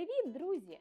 Привіт, друзі!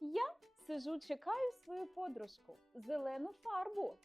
Я сижу, чекаю свою подружку зелену фарбу.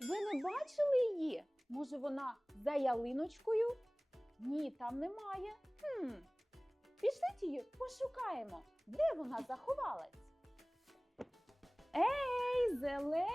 Ви не бачили її? Може, вона за ялиночкою? Ні, там немає. Хм. Пішліть її пошукаємо. Де вона заховалась? Ей, зеле...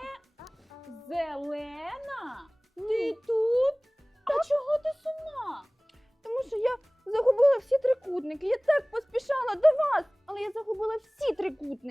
Зелена! Ти тут? А чого ти сумна? Тому що я загубила всі трикутники. Я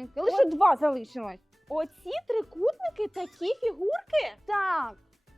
трикутники. Лише От. два залишилось. Оці трикутники такі фігурки? Так.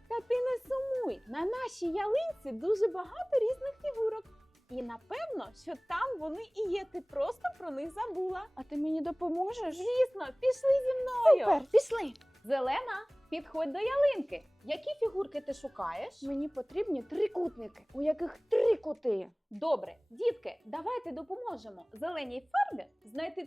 Та ти не сумуй. На нашій ялинці дуже багато різних фігурок. І напевно, що там вони і є. Ти просто про них забула. А ти мені допоможеш? Звісно, пішли зі мною. Супер, пішли. Зелена, підходь до ялинки. Які фігурки ти шукаєш? Мені потрібні трикутники, у яких три кути. Добре, дітки, давайте допоможемо зеленій фарбі знайти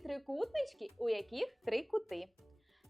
трикутнички, у яких три кути.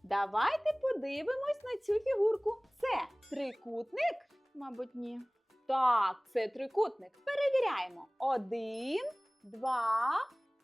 Давайте подивимось на цю фігурку. Це трикутник. Мабуть, ні. Так, це трикутник. Перевіряємо. Один, два,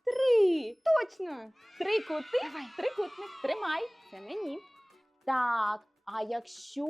три. Точно. Три кути. Давай. Трикутник. Тримай. Це мені. Так, а якщо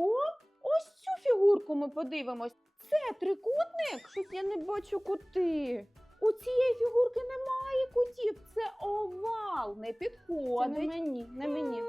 ось цю фігурку ми подивимось, це трикутник. Щось я не бачу кути. У цієї фігурки немає кутів. Це овал. Не Це підходить. не мені, не мені.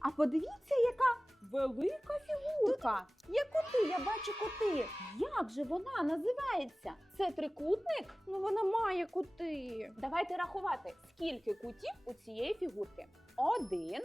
А подивіться, яка велика фігурка. Є кути, я бачу кути. Як же вона називається? Це трикутник? Ну вона має кути. Давайте рахувати, скільки кутів у цієї фігурки. Один,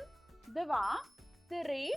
два, три,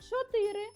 чотири.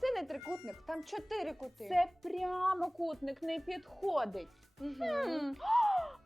Це не трикутник, там чотири кути. Це прямокутник не підходить. Хм.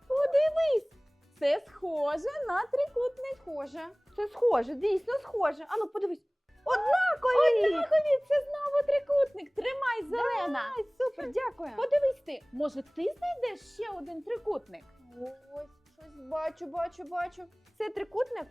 Подивись, це схоже на трикутник. Схоже. Це схоже, дійсно схоже. Ану, подивись. Однакові! Однакові, це знову трикутник. Тримай, зелена. Ай, супер, дякую. Подивись ти, може, ти знайдеш ще один трикутник? Ось, щось бачу, бачу, бачу. Це трикутник?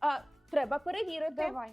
А, треба перевірити. Давай.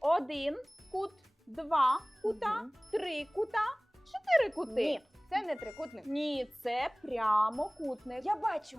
Один кут, два кута, Мгм. три кута, чотири кути. Ні, це не трикутник. Ні, це прямокутник. Я бачу.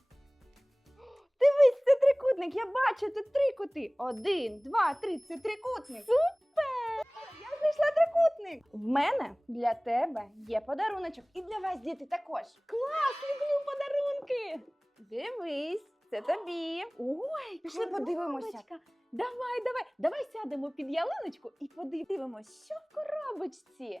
Дивись, це трикутник. Я бачу тут три кути. Один, два, три. Це трикутник. Супер! Я знайшла трикутник. В мене для тебе є подаруночок. І для вас, діти, також. Клас, люблю подарунки. Дивись, це тобі. Ой, Пішли подивимося. коробочка. Давай, давай, давай сядемо під ялиночку і подивимось, що в коробочці.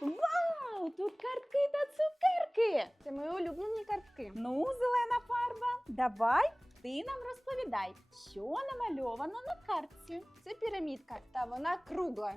Вау, тут картки та цукерки. Це мої улюблені картки. Ну, зелена фарба, давай ти нам розповідай, що намальовано на картці. Це пірамідка, та вона кругла.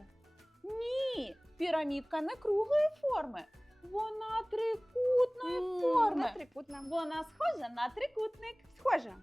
Ні, пірамідка не круглої форми. Вона трикутної М, форми. Вона трикутна. Вона схожа на трикутник. Схожа.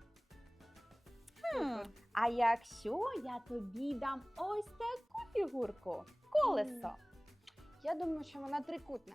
Хм, А якщо я тобі дам ось таку фігурку, колесо, Я думаю, що вона трикутна.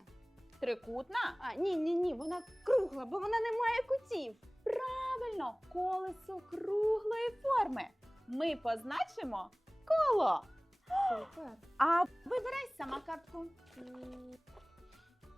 трикутна? А, ні, ні, ні, вона кругла, бо вона не має кутів. Правильно, колесо круглої форми. Ми позначимо коло. Супер. А вибирай сама картку.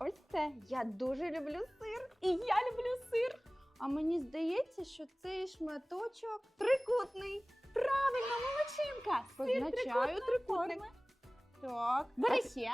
Ось це. Я дуже люблю сир. І я люблю сир. А мені здається, що цей шматочок трикутний. Правильно, молодчинка. Сир Позначаю трикутник. Так. Бери ще.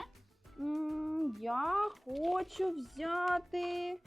М, Я хочу взяти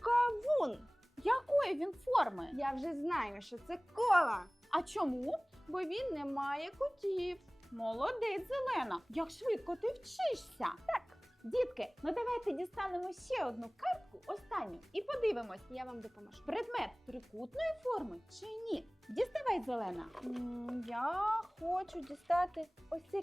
кавун. Якої він форми? Я вже знаю, що це кола, А чому? бо він не має кутів. Молодець, Зелена. Як швидко ти вчишся. Так. Дітки, ну давайте дістанемо ще одну картку, останню, і подивимось, Я вам допоможу. предмет трикутної форми чи ні. Діставай, Зелена. М, Я хочу дістати ось цей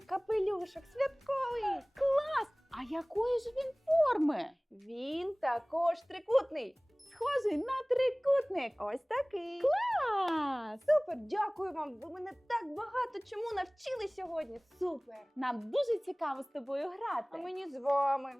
капелюшок святковий. Клас! А якої ж він форми? Він також трикутний. Схожий на трикутник. Ось такий. Клас! Супер, дякую вам. Ви мене так багато чому навчили сьогодні. Супер. Нам дуже цікаво з тобою грати. А мені з вами.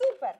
Супер.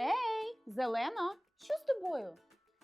Ей, Зелена, що з тобою?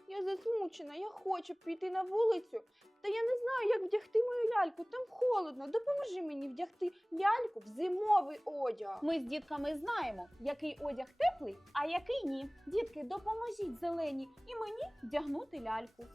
Я засмучена, я хочу піти на вулицю Та я не знаю, як вдягти мою ляльку. Там холодно. Допоможи мені вдягти ляльку в зимовий одяг. Ми з дітками знаємо, який одяг теплий, а який ні. Дітки, допоможіть зелені і мені вдягнути ляльку.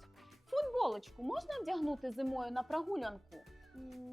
Футболочку можна вдягнути зимою на прогулянку?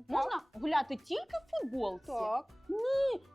Можна гуляти тільки в футболці? Так,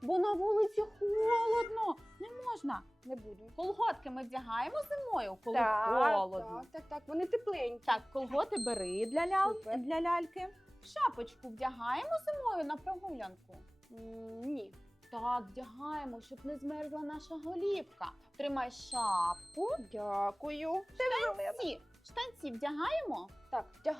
Бо на вулиці холодно. Не можна. не буду. Колготки ми вдягаємо зимою, коли так, холодно. так, так, так, вони тепленькі. Так, колготи бери для, лял... Супер. для ляльки. Шапочку вдягаємо зимою на прогулянку. М, Ні. Так, вдягаємо, щоб не змерзла наша голівка. Тримай шапку. Дякую. Штанці. Штанці вдягаємо. Так, вдягай.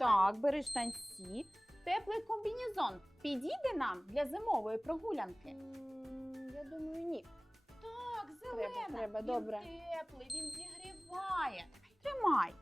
Так, бери штанці. Теплий комбінезон підійде нам для зимової прогулянки. Я думаю, ні. Так, Треба, зелена. треба, він добре. теплий, він зігріває. Тримай.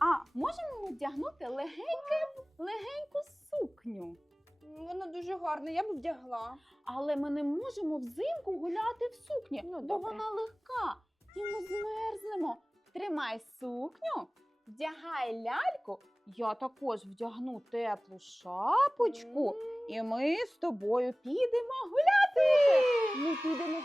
А можемо ми вдягнути легеньке, легеньку сукню. М, Воно дуже гарне, я б вдягла. Але ми не можемо взимку гуляти в сукні, Ну, бо добре. вона легка і ми змерзнемо. Тримай сукню, вдягай ляльку. Я також вдягну теплу шапочку, і ми з тобою підемо гуляти. Ми підемо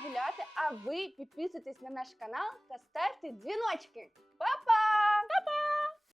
гуляти, а ви підписуйтесь на наш канал та ставте дзвіночки. Па-па!